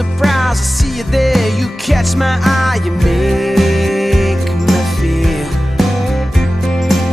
surprised to see you there. You catch my eye, you make me feel.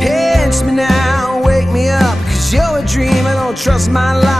Pinch me now, wake me up, cause you're a dream. I don't trust my luck,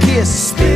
kiss.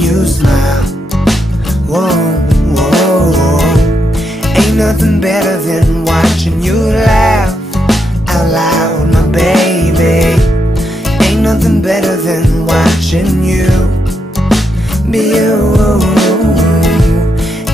you smile. Whoa, whoa, whoa. Ain't nothing better than watching you laugh out loud, my baby. Ain't nothing better than watching you be you.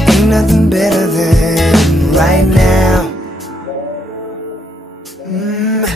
Ain't nothing better than right now. Mm.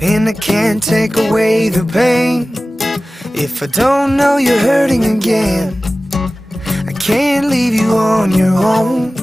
And I can't take away the pain if I don't know you're hurting again, I can't leave you on your own.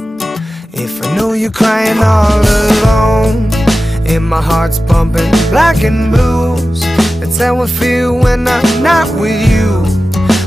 If I know you're crying all alone, and my heart's pumping black and blues, that's how I feel when I'm not with you.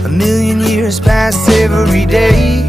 A million years pass every day,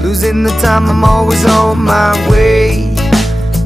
losing the time, I'm always on my way.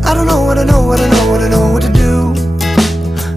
I don't know what I know, what I know, what I know what to do.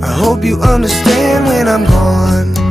I hope you understand when I'm gone.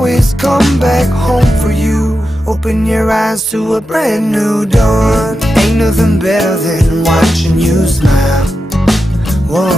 Always come back home for you. Open your eyes to a brand new dawn. Ain't nothing better than watching you smile. Whoa,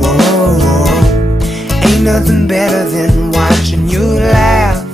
whoa, whoa. Ain't nothing better than watching you laugh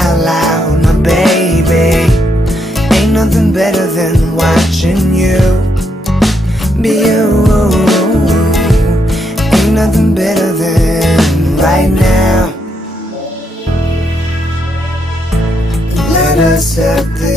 out loud, my baby. Ain't nothing better than watching you be you. Ain't nothing better than right now.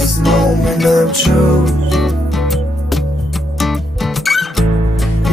This moment of truth.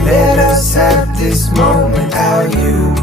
Let us have this moment, our youth.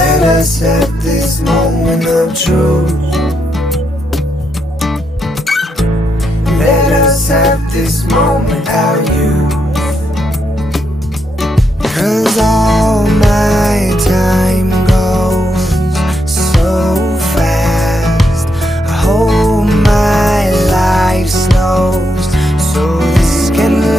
Let us have this moment of truth. Let us have this moment, our youth.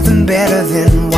Nothing better than